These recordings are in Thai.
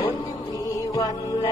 คนยังมีวันแล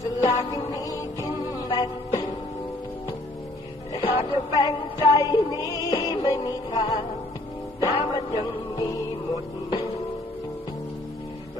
สลากยังมีกิแบ่แต่หากจะแบ่งใจนี้ไม่มีทางน้ำมันยังมีหมด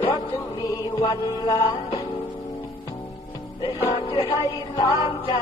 รถยังมีวันลาแต่หากจะให้ล้างใจ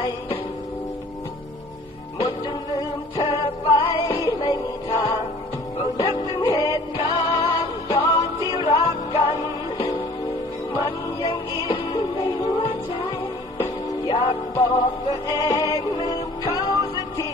บอกตัวเองลืมเขาสักที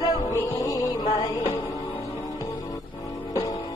แล้วมีไหม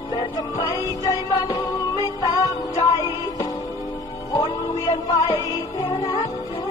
แต่ทำไมใจมันไม่ตามใจวนเวียนไปแต่รักเธอ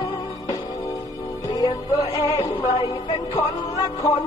เปลี่ยนตัวเองใหม่เป็นคนละคน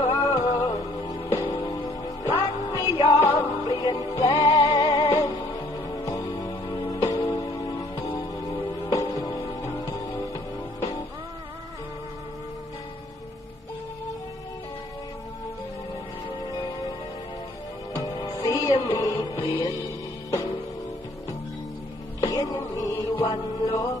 ยนยังมีวันลบ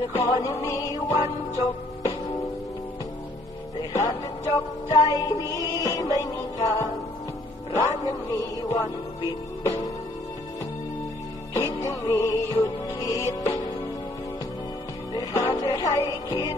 นครยังมีวันจบ แต่หากจะจบใจนี้ไม่มีทางร้านยังมีวันปิด คิดยังมีหยุดคิดแต่หากจะให้คิด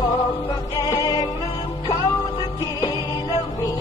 บอกตัวเองลืมเขาสักทีแล้วมี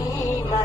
ไหม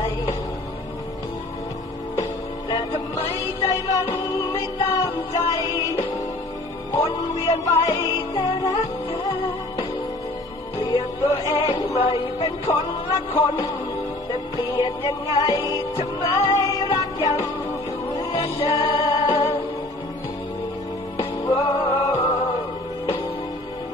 แต่ทำไมใจมันไม่ตามใจวนเวียนไปแต่รักเธอเปลี่ยนตัวเองใหม่เป็นคนละคน แต่เปลี่ยนยังไงทำไม